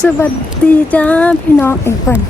สวัสดีจ้าพี่น้องเอกก่อน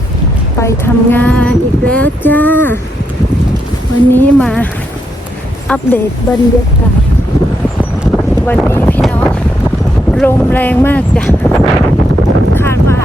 ไปทำงานอีกแล้วจ้า วันนี้มาอัปเดตบรรยากาศวันนี้พี่น้องลมแรงมากจ้ะคาดว่า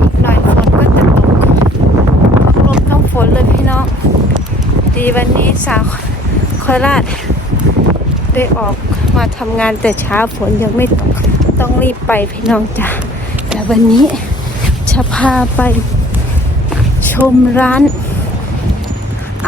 อีกหน่อยฝนก็จะตกทั้งลมทั้งฝนเลยพี่น้องดีวันนี้สาวโคราชได้ออกมาทำงานแต่เช้าฝนยังไม่ตก ต้องรีบไปพี่น้องจ้ะแต่วันนี้จะพาไปชมร้าน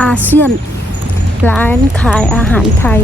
อาเซียน ร้านขายอาหารไทย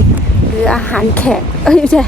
หรืออาหารแขก เอ้ยใช่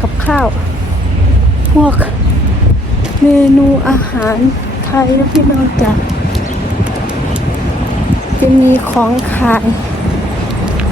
กับข้าว พวกเมนูอาหารไทยนะพี่น้องจ้ะจะมีของขาย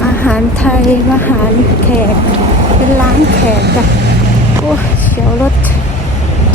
อาหารไทยอาหารแขก เป็นร้านแขกจ้ะโอ้ เสียวรถ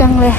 จังเลย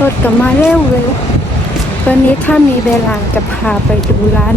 รถกลับมาเร็วเร็ววันนี้ถ้ามีเวลาจะพาไปดูร้าน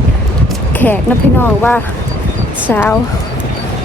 แขกนะพี่น้องว่า สาว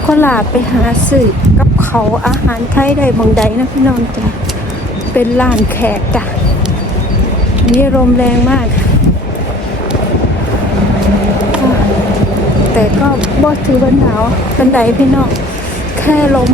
โคลาไปหาสื่อกับเขาอาหารไทยได้บางใดนะพี่น้องจ้ะเป็นร้านแขกจ้ะนนี้ลมแรงมาก แต่ก็บ่ถือว่าหนาวบันไดพี่น้อง แค่ลม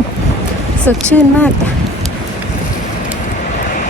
สดชื่นมากจ้ะ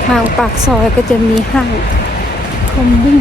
ทางปากซอยก็จะมีห้างคอมบิ้ง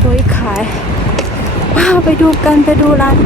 ไว้ขายว้าวไปดูกันไปดูร้าน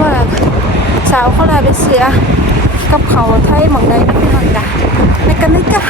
ว่าสาวเขาลาไปเสียกับเขาไทยหมองใดนะพี่น้องจ้ะกันนมาถึงร้า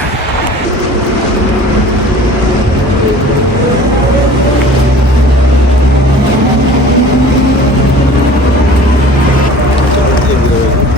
นเลย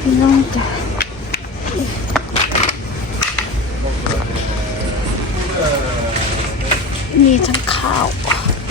พี่น้องจ้ะมีทั้งข้าว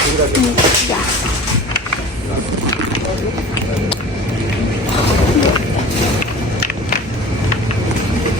มีทุกอย่าง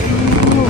โอ้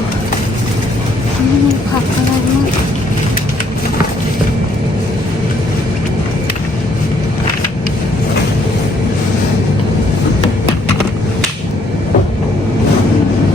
มีผักอะไรมาง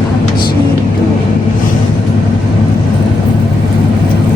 ผักชีด้วย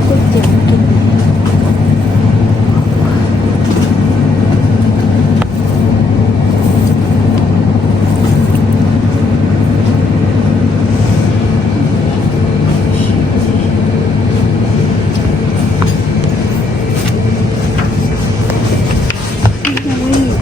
ก๋วยเตี๋ยวกิน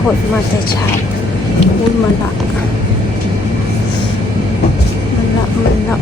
ยังไม่มีคนมาแต่เช้าอุ้ยมันละมันละมันละ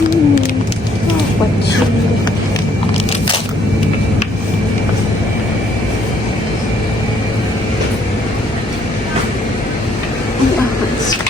อืมข้าวปัดชี มีอาหารสด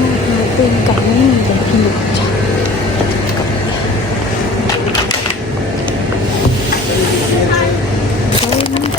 มาหาตีนไก่ ไม่มีเลยพี่หนูจ้ะโอ้ยมีมะ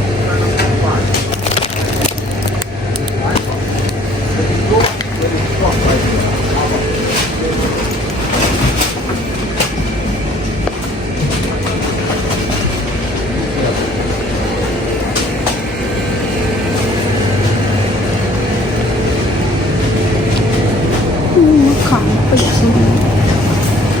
ขามเปียกด้วย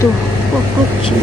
ดูพวกลูกชิ้น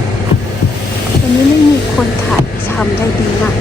วันนี้ไม่มีคนถ่ายทำได้ดีมาก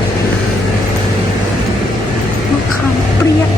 มะขามเปียก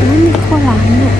อุ้ยมีข้าวหลามเนี่ย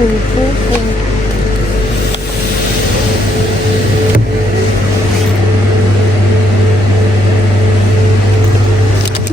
ปูปูปู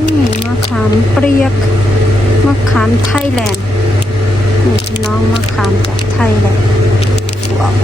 นี่มะขามเปรียกมะขามไทยแลนด์นี่พี่น้องมะขามจากไทยแลนด์ว้าว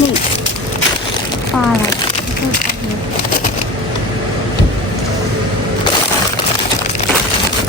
นี่ปลาอะไรปลาหมึก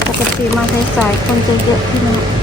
ปกติมาสายๆคนจะเยอะที่นี่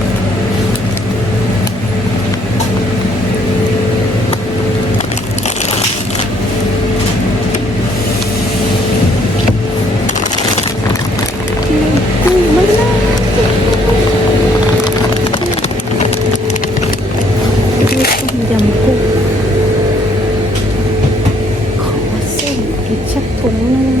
อีกชักถุงหนึง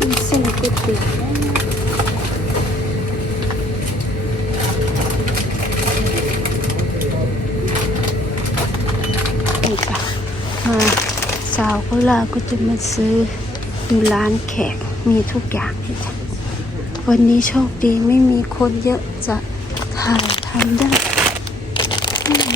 มีเส้นก๋วยเตี๋ยวอีกอะมาสาวกุ ลาก็จะมาซื้อดูร้านแขกมีทุกอย่างจ้ะวันนี้โชคดีไม่มีคนเยอะจะถ่ายทำได้อืม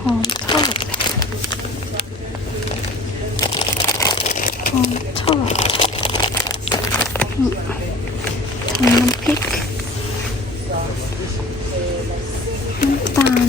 หอมทอดหอมทอด ทำน้ำพริก น้ำตาล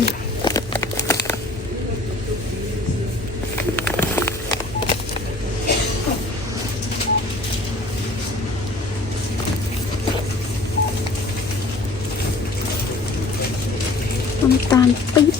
น้ำตาลปี๊บ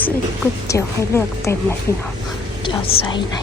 ส้นก๋วยเตี๋ยวให้เลือกเต็มเลยพี่น้องจะเอาไซส์ไหน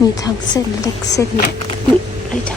มีทั้งเส้นเล็กเส้นใหญ่นี่เลยจ้ะ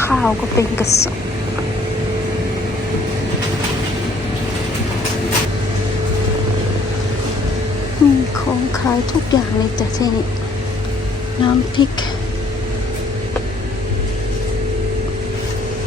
ข้าวก็เป็นกระสอบมีของขายทุกอย่างเลยจ้ะที่นี่น้ำพริก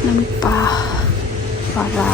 น้ำปลาปลาร้า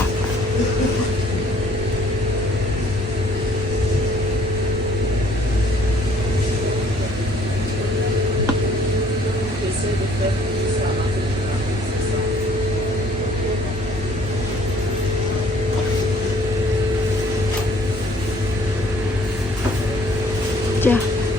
จะ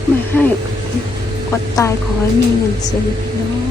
ไม่ให้อดตายขอให้มีเงินซื้อเนาะ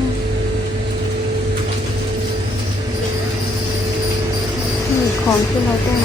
นี่ของที่เราได้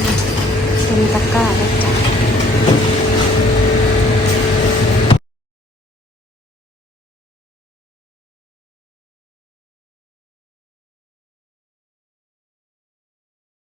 เป็นตะกร้าแล้วจ้ะ